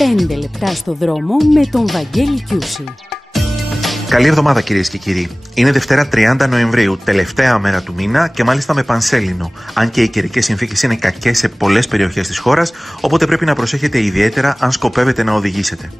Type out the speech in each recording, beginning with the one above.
5 λεπτά στο δρόμο με τον Βαγγέλη Κιούση. Καλή εβδομάδα κυρίες και κύριοι. Είναι Δευτέρα 30 Νοεμβρίου, τελευταία μέρα του μήνα και μάλιστα με πανσέλινο. Αν και οι καιρικές συνθήκες είναι κακές σε πολλές περιοχές της χώρας, οπότε πρέπει να προσέχετε ιδιαίτερα αν σκοπεύετε να οδηγήσετε.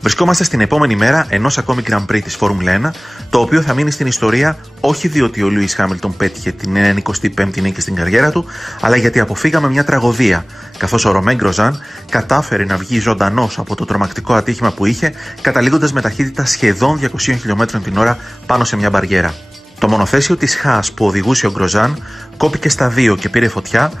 Βρισκόμαστε στην επόμενη μέρα ενός ακόμη Grand Prix της Φόρμουλα 1, το οποίο θα μείνει στην ιστορία όχι διότι ο Λούι Χάμιλτον πέτυχε την 95η νίκη στην καριέρα του, αλλά γιατί αποφύγαμε μια τραγωδία, καθώς ο Ρωμέν Γκροζάν κατάφερε να βγει ζωντανός από το τρομακτικό ατύχημα που είχε, καταλήγοντας με ταχύτητα σχεδόν 200 χιλιόμετρων την ώρα πάνω σε μια μπαριέρα. Το μονοθέσιο της Χάς που οδηγούσε ο Γκροζάν κόπηκε στα δύο και πήρε φωτιά,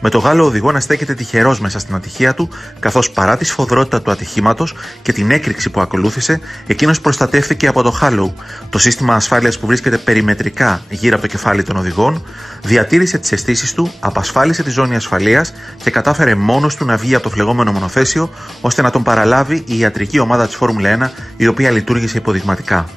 με το Γάλλο οδηγό να στέκεται τυχερός μέσα στην ατυχία του, καθώς παρά τη σφοδρότητα του ατυχήματος και την έκρηξη που ακολούθησε, εκείνος προστατεύθηκε από το Hollow, το σύστημα ασφάλειας που βρίσκεται περιμετρικά γύρω από το κεφάλι των οδηγών, διατήρησε τις αισθήσεις του, απασφάλισε τη ζώνη ασφαλείας και κατάφερε μόνος του να βγει από το φλεγόμενο μονοθέσιο, ώστε να τον παραλάβει η ιατρική ομάδα της Φόρμουλα 1, η οποία λειτουργήσε υποδειγματικά.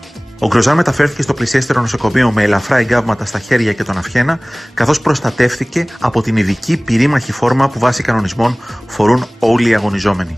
Ο Γκροζάν μεταφέρθηκε στο πλησιέστερο νοσοκομείο με ελαφρά εγκάβματα στα χέρια και τον αυχένα, καθώς προστατεύθηκε από την ειδική πυρήμαχη φόρμα που βάσει κανονισμών φορούν όλοι οι αγωνιζόμενοι.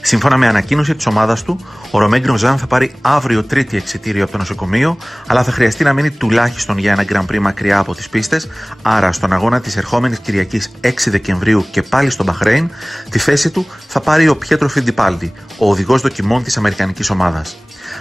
Σύμφωνα με ανακοίνωση της ομάδας του, ο Ρωμέγκ Γκροζάν θα πάρει αύριο τρίτη εξητήριο από το νοσοκομείο, αλλά θα χρειαστεί να μείνει τουλάχιστον για ένα Grand Prix μακριά από τις πίστες. Άρα, στον αγώνα της ερχόμενης Κυριακής 6 Δεκεμβρίου και πάλι στο Μπαχρέιν, τη θέση του θα πάρει ο Πιέτρο Φιντιπάλντι, ο οδηγός δοκιμών της Αμερικανικής ομάδας.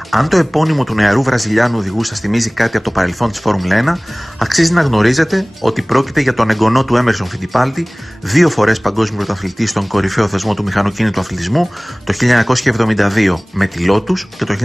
Αν το επώνυμο του νεαρού Βραζιλιάνου οδηγού σα θυμίζει κάτι από το παρελθόν της Φόρμουλα 1, αξίζει να γνωρίζετε ότι πρόκειται για τον εγγονό του Έμερσον Φιντιπάλτη, δύο φορές παγκόσμιο πρωταθλητή στον κορυφαίο θεσμό του μηχανοκίνητου αθλητισμού, το 1972 με τη Lotus και το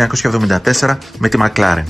1974 με τη McLaren.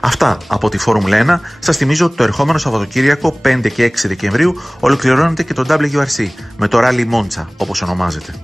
Αυτά από τη Φόρμουλα 1. Σας θυμίζω ότι το ερχόμενο Σαββατοκύριακο 5 και 6 Δεκεμβρίου ολοκληρώνεται και το WRC με το Rally Monza όπως ονομάζεται.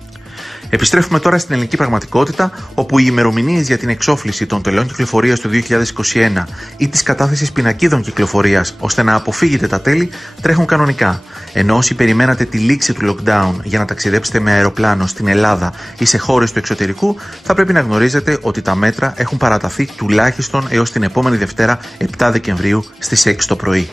Επιστρέφουμε τώρα στην ελληνική πραγματικότητα, όπου οι ημερομηνίες για την εξόφληση των τελών κυκλοφορίας του 2021 ή της κατάθεσης πινακίδων κυκλοφορίας ώστε να αποφύγετε τα τέλη τρέχουν κανονικά. Ενώ όσοι περιμένατε τη λήξη του lockdown για να ταξιδέψετε με αεροπλάνο στην Ελλάδα ή σε χώρες του εξωτερικού, θα πρέπει να γνωρίζετε ότι τα μέτρα έχουν παραταθεί τουλάχιστον έως την επόμενη Δευτέρα 7 Δεκεμβρίου στις 6 το πρωί.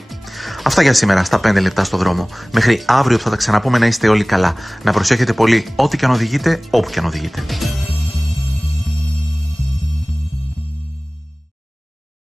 Αυτά για σήμερα στα 5 λεπτά στο δρόμο. Μέχρι αύριο που θα τα ξαναπούμε να είστε όλοι καλά. Να προσέχετε πολύ ό,τι και αν οδηγείτε, όπου και αν οδηγείτε.